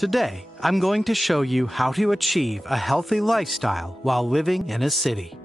Today, I'm going to show you how to achieve a healthy lifestyle while living in a city.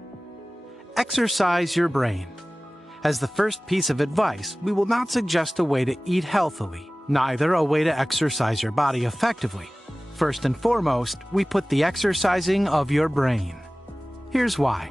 Exercise your brain. As the first piece of advice, we will not suggest a way to eat healthily, neither a way to exercise your body effectively. First and foremost, we put the exercising of your brain. Here's why.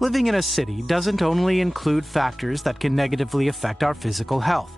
Living in a city doesn't only include factors that can negatively affect our physical health.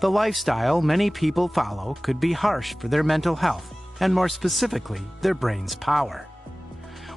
The lifestyle many people follow could be harsh for their mental health, and more specifically, their brain's power.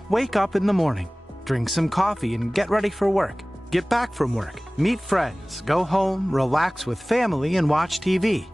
Wake up in the morning, drink some coffee, and get ready for work. Get back from work, meet friends, go home, relax with family, and watch TV.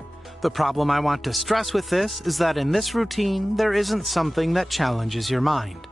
The problem I want to stress with this is that in this routine, there isn't something that challenges your mind.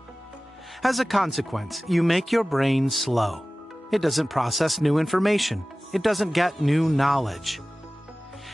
As a consequence, you make your brain slow. It doesn't process new information. It doesn't get new knowledge.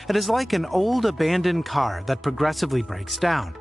It is like an old abandoned car that progressively breaks down.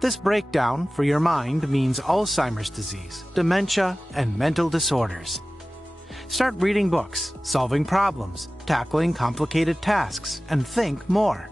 This breakdown for your mind means Alzheimer's disease, dementia, and mental disorders. Start reading books, solving problems, tackling complicated tasks, and think more.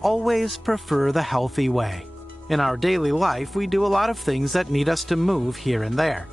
Always prefer the healthy way. In our daily life, we do a lot of things that need us to move here and there.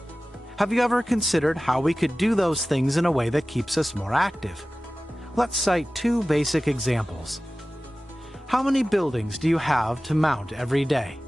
Have you ever considered how we could do those things in a way that keeps us more active? Let's cite two basic examples. How many buildings do you have to mount every day?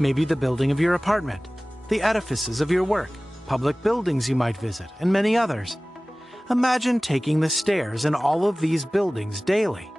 Maybe the building of your apartment, the edifices of your work, public buildings you might visit, and many others. Imagine taking the stairs in all of these buildings daily.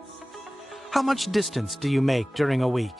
How much distance do you make during a week?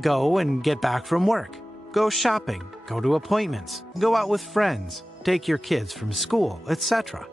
Go and get back from work. Go shopping, go to appointments, go out with friends, take your kids from school, etc.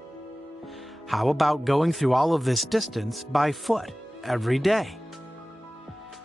How about going through all of this distance by foot every day?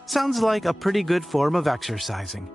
Sounds like a pretty good form of exercising.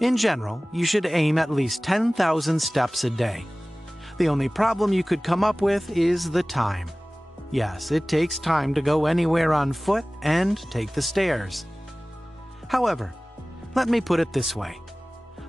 In general, you should aim at least 10,000 steps a day. The only problem you could come up with is the time. Yes, it takes time to go anywhere on foot and take the stairs. However, let me put it this way.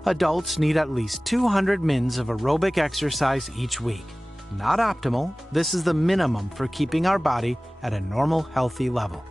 Adults need at least 200 mins of aerobic exercise each week. Not optimal, this is the minimum for keeping our body at a normal healthy level.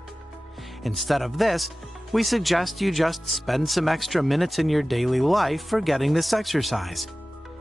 Instead of this, we suggest you just spend some extra minutes in your daily life for getting this exercise.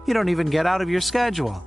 You don't even get out of your schedule.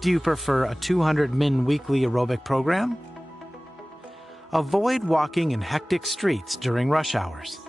Do you prefer a 200 min weekly aerobic program? Avoid walking in hectic streets during rush hours.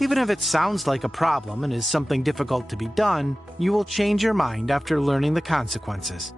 Even if it sounds like a problem and is something difficult to be done, you will change your mind after learning the consequences.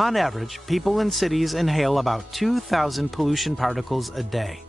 On average, people in cities inhale about 2,000 pollution particles a day.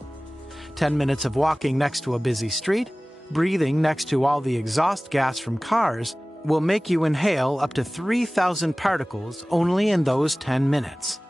10 minutes of walking next to a busy street, breathing next to all the exhaust gas from cars, will make you inhale up to 3,000 particles only in those 10 minutes.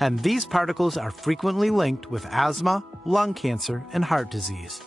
And these particles are frequently linked with asthma, lung cancer, and heart disease.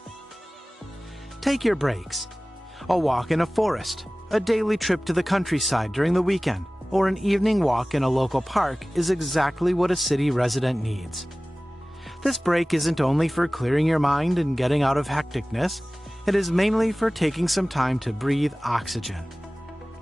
Take your breaks. A walk in a forest, a daily trip to the countryside during the weekend, or an evening walk in a local park is exactly what a city resident needs. This break isn't only for clearing your mind and getting out of hecticness, it is mainly for taking some time to breathe oxygen.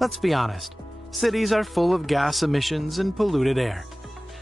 Let's be honest, cities are full of gas emissions and polluted air.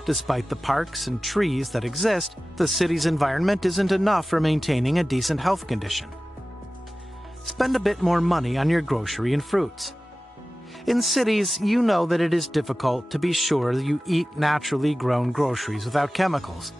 Despite the parks and trees that exist, the city's environment isn't enough for maintaining a decent health condition. Spend a bit more money on your grocery and fruits. In cities, you know that it is difficult to be sure you eat naturally grown groceries without chemicals.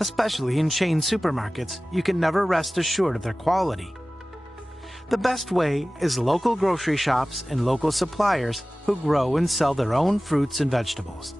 Especially in chain supermarkets, you can never rest assured of their quality. The best way is local grocery shops and local suppliers who grow and sell their own fruits and vegetables.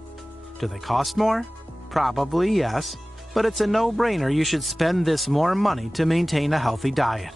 Do they cost more? Probably yes, but it's a no-brainer you should spend this more money to maintain a healthy diet.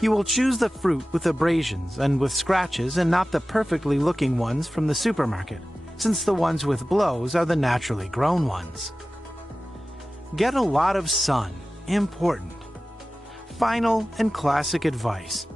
You will choose the fruit with abrasions and with scratches and not the perfectly looking ones from the supermarket, since the ones with blows are the naturally grown ones. Get a lot of sun. Important. Final and classic advice.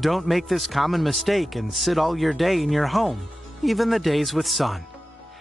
Don't make this common mistake and sit all your day in your home, even the days with sun.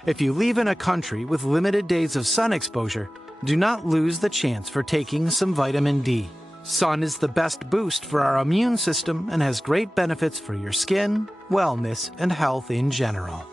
If you live in a country with limited days of sun exposure, do not lose the chance for taking some vitamin D. Sun is the best boost for our immune system and has great benefits for your skin, wellness, and health in general.